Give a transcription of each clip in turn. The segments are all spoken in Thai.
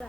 นี่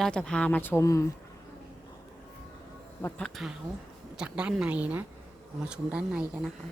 เราจะพามาชมวัดพระขาวจากด้านในนะมาชมด้านในกันนะคะ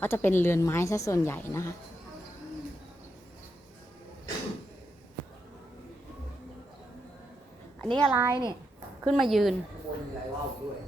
ก็จะเป็นเรือนไม้ซะส่วนใหญ่นะคะ อันนี้อะไรเนี่ย ขึ้นมายืน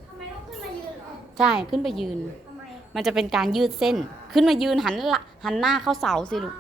ทำไมต้องขึ้นมายืนเหรอใช่ ขึ้นไปยืนทำไมมันจะเป็นการยืดเส้น ขึ้นมายืนหันหละหันหน้าเข้าเสาสิลูก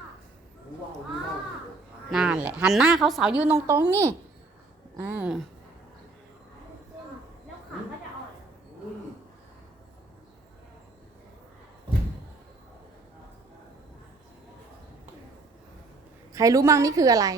นั่นแหละ หันหน้าเข้าเสายืนตรงๆนี่เออแล้วขาก็จะอ่อนใครรู้มั่งนี่คืออะไร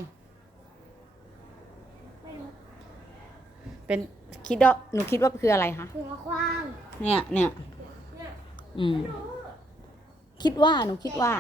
ไม่รู้ เป็นคิดว่าหนูคิดว่าคืออะไรคะหัวกว้างเนี่ยเนี่ยเนี่ยอืมคิดว่าหนูคิดว่า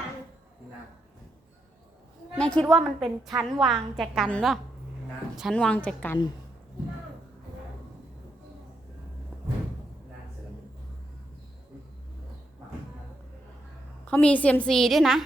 แม่คิดว่ามันเป็นชั้นวางแจกันวะชั้นวางแจกัน เขามีเซียมซีด้วยนะ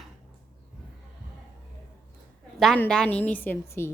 ด้านด้านนี้มีเซียมซี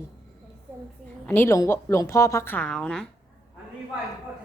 เซมซีอันนี้หลวงหลวงพ่อพระขาวนะ revive what has